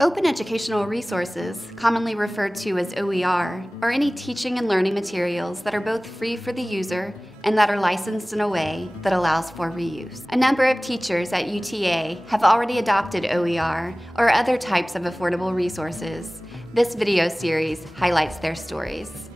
Open educational resources, commonly referred to as OER, are any teaching and learning materials that are both free for the user and that are licensed in a way that allows for reuse. A number of teachers at UTA have already adopted OER or other types of affordable resources. This video series highlights their stories.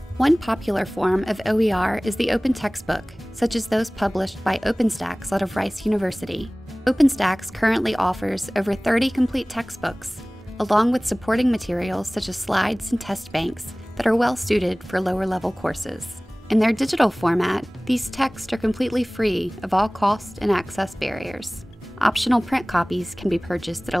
One popular form of OER is the open textbook, such as those published by OpenStax out of Rice University. OpenStax currently offers over 30 complete textbooks, along with supporting materials such as slides and test banks that are well suited for lower level courses. In their digital format, these texts are completely free of all cost and access barriers. Optional print copies can be purchased at a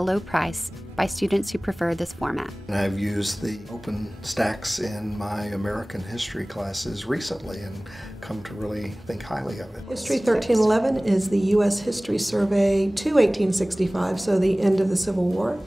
low price by students who prefer this format. I've used the OpenStax in my American history classes recently and come to really think highly of it. History 1311 is the U.S. History Survey to 1865, so the end of the Civil War.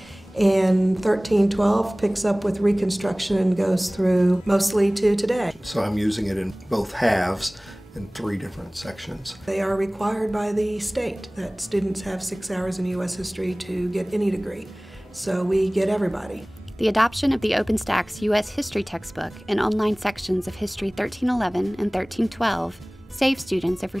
And 1312 picks up with Reconstruction and goes through mostly to today. So I'm using it in both halves in three different sections. They are required by the state that students have six hours in U.S. history to get any degree. So we get everybody. The adoption of the OpenStax U.S. History textbook and online sections of History 1311 and 1312 saved students over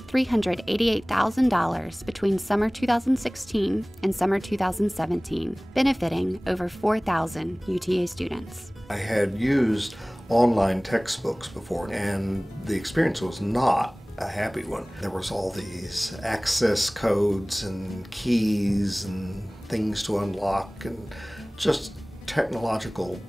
$388,000 between summer 2016 and summer 2017, benefiting over 4,000 UTA students. I had used online textbooks before, and the experience was not a happy one. There was all these access codes and keys and things to unlock and just technological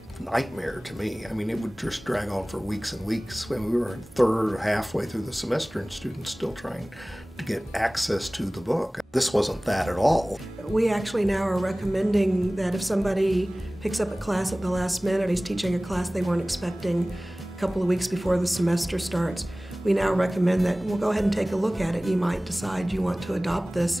nightmare to me. I mean, it would just drag on for weeks and weeks when we were third or halfway through the semester and students still trying to get access to the book. This wasn't that at all. We actually now are recommending that if somebody picks up a class at the last minute, he's teaching a class they weren't expecting a couple of weeks before the semester starts, we now recommend that we'll go ahead and take a look at it. You might decide you want to adopt this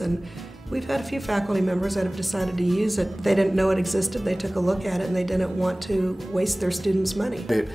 and We've had a few faculty members that have decided to use it. They didn't know it existed, they took a look at it, and they didn't want to waste their students' money. It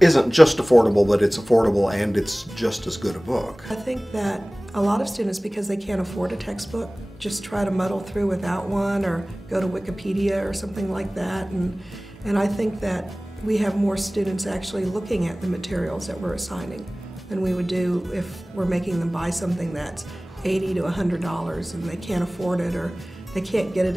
isn't just affordable, but it's affordable and it's just as good a book. I think that a lot of students, because they can't afford a textbook, just try to muddle through without one or go to Wikipedia or something like that. And, and I think that we have more students actually looking at the materials that we're assigning than we would do if we're making them buy something that's 80 to $100 and they can't afford it or they can't get it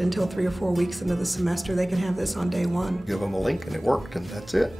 until three or four weeks into the semester, they can have this on day one. Give them a link and it worked and that's it.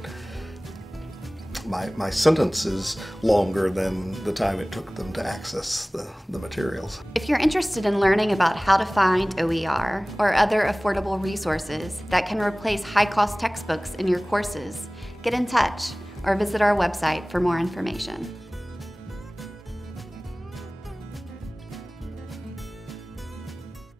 My, my sentence is longer than the time it took them to access the, the materials. If you're interested in learning about how to find OER or other affordable resources that can replace high-cost textbooks in your courses, get in touch or visit our website for more information.